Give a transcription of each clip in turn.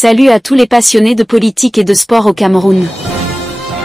Salut à tous les passionnés de politique et de sport au Cameroun.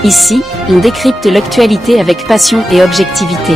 Ici, on décrypte l'actualité avec passion et objectivité.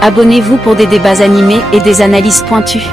Abonnez-vous pour des débats animés et des analyses pointues.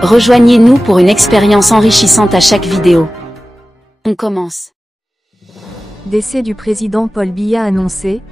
Rejoignez-nous pour une expérience enrichissante à chaque vidéo. On commence. Décès du président Paul Biya annoncé,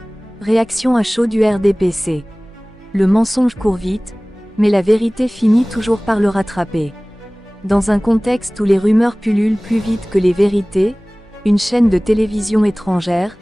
réaction à chaud du RDPC. Le mensonge court vite, mais la vérité finit toujours par le rattraper. Dans un contexte où les rumeurs pullulent plus vite que les vérités, une chaîne de télévision étrangère,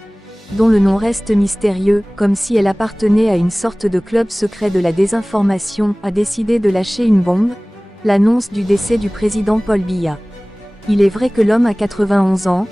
dont le nom reste mystérieux, comme si elle appartenait à une sorte de club secret de la désinformation, a décidé de lâcher une bombe, l'annonce du décès du président Paul Biya. Il est vrai que l'homme a 91 ans,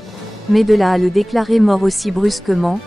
mais de là à le déclarer mort aussi brusquement,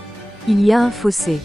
il y a un fossé.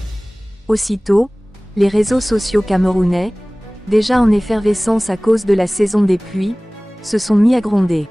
Aussitôt, les réseaux sociaux camerounais, déjà en effervescence à cause de la saison des pluies, se sont mis à gronder.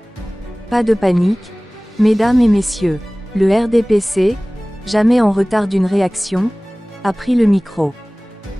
Pas de panique, mesdames et messieurs, le RDPC, jamais en retard d'une réaction, a pris le micro.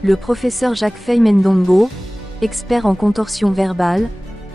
Le professeur Jacques Fay Mendongo, expert en contorsion verbale,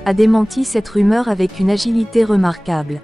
a démenti cette rumeur avec une agilité remarquable.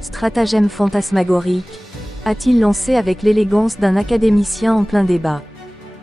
Stratagème fantasmagorique, a-t-il lancé avec l'élégance d'un académicien en plein débat.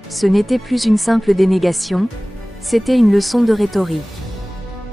Ce n'était plus une simple dénégation, c'était une leçon de rhétorique.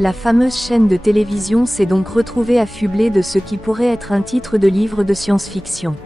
La fameuse chaîne de télévision s'est donc retrouvée affublée de ce qui pourrait être un titre de livre de science-fiction.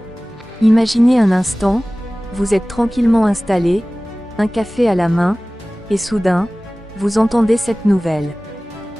Imaginez un instant, vous êtes tranquillement installé, un café à la main, et soudain, vous entendez cette nouvelle.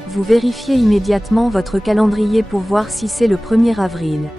Vous vérifiez immédiatement votre calendrier pour voir si c'est le 1er avril.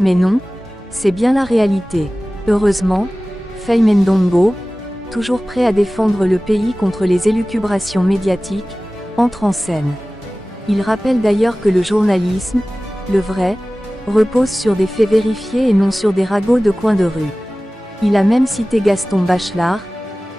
Mais non, c'est bien la réalité. Heureusement, Faye Mendongo, toujours prêt à défendre le pays contre les élucubrations médiatiques, entre en scène. Il rappelle d'ailleurs que le journalisme, le vrai, repose sur des faits vérifiés et non sur des ragots de coin de rue. Il a même cité Gaston Bachelard,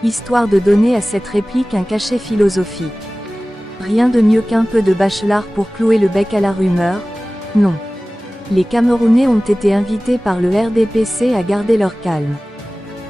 histoire de donner à cette réplique un cachet philosophique. Rien de mieux qu'un peu de Bachelard pour clouer le bec à la rumeur, non. Les Camerounais ont été invités par le RDPC à garder leur calme.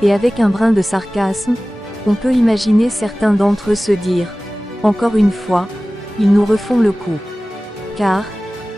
Et avec un brin de sarcasme, on peut imaginer certains d'entre eux se dire encore une fois, ils nous refont le coup. Car,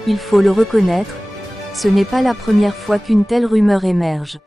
il faut le reconnaître, ce n'est pas la première fois qu'une telle rumeur émerge.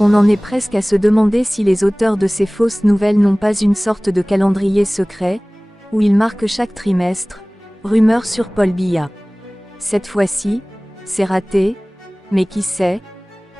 On en est presque à se demander si les auteurs de ces fausses nouvelles n'ont pas une sorte de calendrier secret, où ils marquent chaque trimestre, rumeur sur Paul Biya. Cette fois-ci, c'est raté, mais qui sait,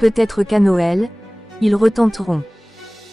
peut-être qu'à Noël, ils retenteront.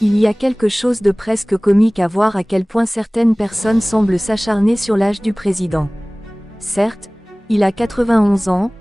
Il y a quelque chose de presque comique à voir à quel point certaines personnes semblent s'acharner sur l'âge du président. Certes, il a 91 ans,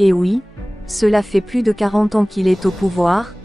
et oui, cela fait plus de 40 ans qu'il est au pouvoir,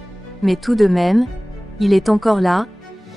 mais tout de même, il est encore là,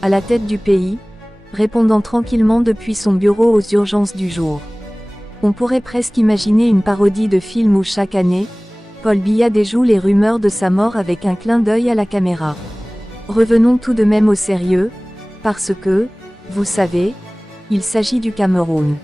à la tête du pays, répondant tranquillement depuis son bureau aux urgences du jour. On pourrait presque imaginer une parodie de film où chaque année, Paul Biya déjoue les rumeurs de sa mort avec un clin d'œil à la caméra. Revenons tout de même au sérieux, parce que, vous savez, il s'agit du Cameroun.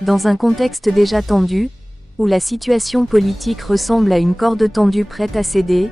Dans un contexte déjà tendu, où la situation politique ressemble à une corde tendue prête à céder,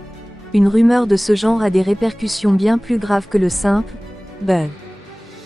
une rumeur de ce genre a des répercussions bien plus graves que le simple bug.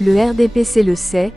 Le RDPC le sait,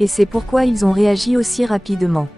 et c'est pourquoi ils ont réagi aussi rapidement.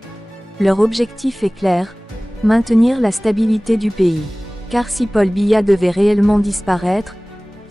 Leur objectif est clair, maintenir la stabilité du pays. Car si Paul Biya devait réellement disparaître,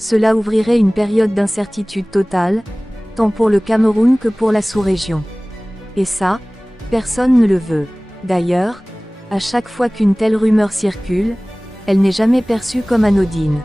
cela ouvrirait une période d'incertitude totale, tant pour le Cameroun que pour la sous-région. Et ça, personne ne le veut. D'ailleurs, à chaque fois qu'une telle rumeur circule, elle n'est jamais perçue comme anodine.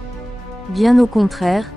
Bien au contraire,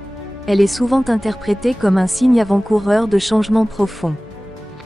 elle est souvent interprétée comme un signe avant-coureur de changements profonds.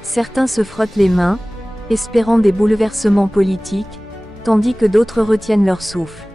Certains se frottent les mains, espérant des bouleversements politiques, tandis que d'autres retiennent leur souffle.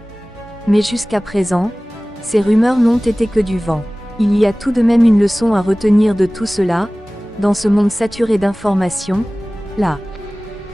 Mais jusqu'à présent, ces rumeurs n'ont été que du vent. Il y a tout de même une leçon à retenir de tout cela, dans ce monde saturé d'informations, la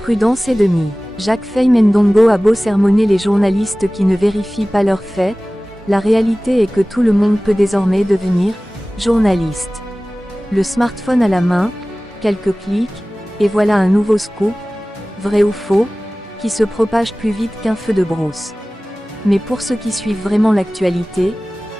prudence est demi. Jacques Fay Mendongo a beau sermonner les journalistes qui ne vérifient pas leurs faits, la réalité est que tout le monde peut désormais devenir journaliste. Le smartphone à la main, quelques clics, et voilà un nouveau scoop, vrai ou faux, qui se propage plus vite qu'un feu de brousse. Mais pour ceux qui suivent vraiment l'actualité,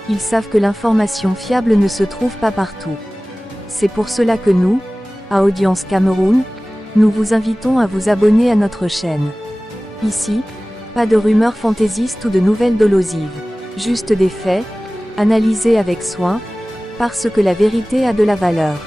ils savent que l'information fiable ne se trouve pas partout. C'est pour cela que nous, à Audience Cameroun, nous vous invitons à vous abonner à notre chaîne. Ici, Pas de rumeurs fantaisistes ou de nouvelles dolosives. Juste des faits, analysés avec soin, parce que la vérité a de la valeur.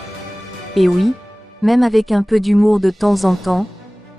Et oui, même avec un peu d'humour de temps en temps,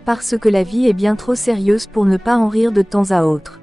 parce que la vie est bien trop sérieuse pour ne pas en rire de temps à autre.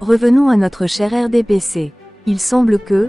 Revenons à notre cher RDPC. Il semble que,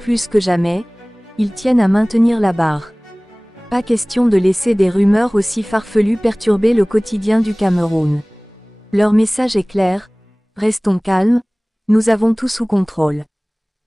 plus que jamais, ils tiennent à maintenir la barre. Pas question de laisser des rumeurs aussi farfelues perturber le quotidien du Cameroun. Leur message est clair, restons calmes, nous avons tout sous contrôle.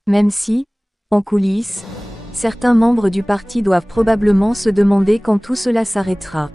Même si, en coulisses, certains membres du parti doivent probablement se demander quand tout cela s'arrêtera.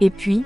Et puis,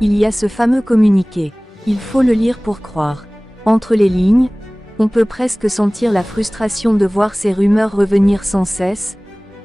il y a ce fameux communiqué. Il faut le lire pour croire. Entre les lignes, on peut presque sentir la frustration de voir ces rumeurs revenir sans cesse,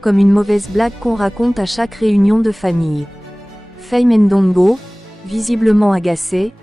comme une mauvaise blague qu'on raconte à chaque réunion de famille. Faye Mendongo, visiblement agacé,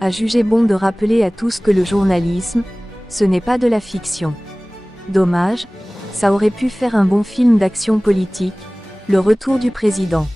a jugé bon de rappeler à tous que le journalisme, ce n'est pas de la fiction. Dommage, ça aurait pu faire un bon film d'action politique, le retour du président.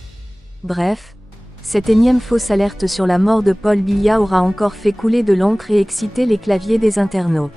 Bref, cette énième fausse alerte sur la mort de Paul Biya aura encore fait couler de l'encre et exciter les claviers des internautes.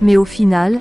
Mais au final,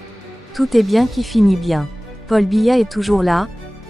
tout est bien qui finit bien. Paul Biya est toujours là,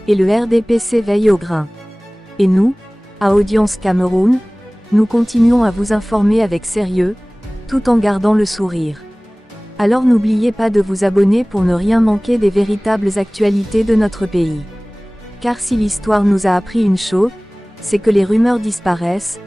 et le RDPC veille au grain. Et nous, à Audience Cameroun, nous continuons à vous informer avec sérieux, tout en gardant le sourire. Alors n'oubliez pas de vous abonner pour ne rien manquer des véritables actualités de notre pays. Car si l'histoire nous a appris une chose, c'est que les rumeurs disparaissent,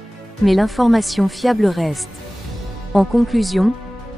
mais l'information fiable reste. En conclusion,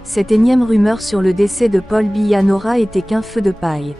cette énième rumeur sur le décès de Paul Biya n'aura été qu'un feu de paille.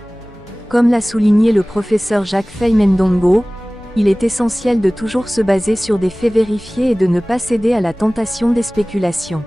Comme l'a souligné le professeur Jacques Fay Mendongo, il est essentiel de toujours se baser sur des faits vérifiés et de ne pas céder à la tentation des spéculations.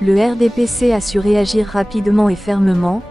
Le RDPC a su réagir rapidement et fermement,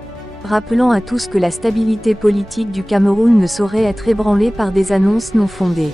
rappelant à tous que la stabilité politique du Cameroun ne saurait être ébranlée par des annonces non fondées.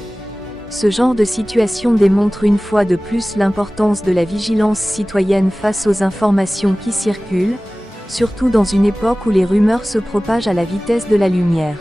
Ce genre de situation démontre une fois de plus l'importance de la vigilance citoyenne face aux informations qui circulent, surtout dans une époque où les rumeurs se propagent à la vitesse de la lumière.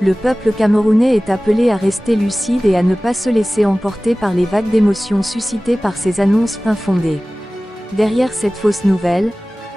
Le peuple camerounais est appelé à rester lucide et à ne pas se laisser emporter par les vagues d'émotions suscitées par ces annonces infondées. Derrière cette fausse nouvelle,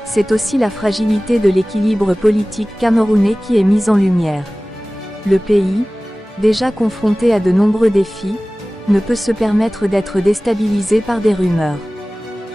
c'est aussi la fragilité de l'équilibre politique camerounais qui est mise en lumière. Le pays, déjà confronté à de nombreux défis, ne peut se permettre d'être déstabilisé par des rumeurs.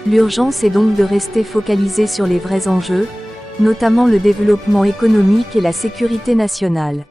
L'urgence est donc de rester focalisé sur les vrais enjeux, notamment le développement économique et la sécurité nationale.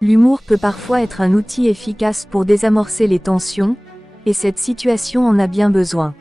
L'humour peut parfois être un outil efficace pour désamorcer les tensions, et cette situation en a bien besoin.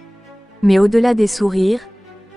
Mais au-delà des sourires,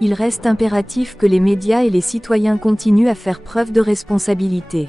il reste impératif que les médias et les citoyens continuent à faire preuve de responsabilité.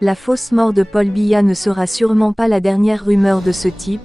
La fausse mort de Paul Biya ne sera sûrement pas la dernière rumeur de ce type,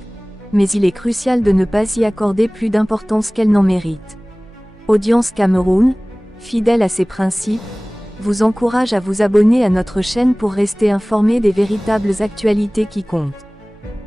mais il est crucial de ne pas y accorder plus d'importance qu'elle n'en mérite. Audience Cameroun, fidèle à ses principes, vous encourage à vous abonner à notre chaîne pour rester informé des véritables actualités qui comptent.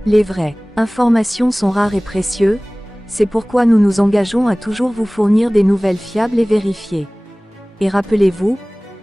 Les vraies informations sont rares et précieuses, c'est pourquoi nous nous engageons à toujours vous fournir des nouvelles fiables et vérifiées. Et rappelez-vous,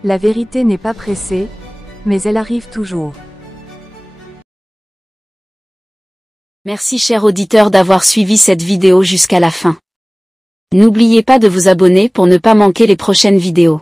la vérité n'est pas pressée, mais elle arrive toujours. Merci cher auditeur d'avoir suivi cette vidéo jusqu'à la fin. N'oubliez pas de vous abonner pour ne pas manquer les prochaines vidéos.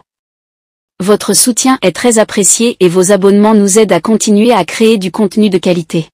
Votre soutien est très apprécié et vos abonnements nous aident à continuer à créer du contenu de qualité.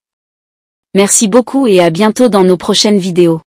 Merci beaucoup et à bientôt dans nos prochaines vidéos.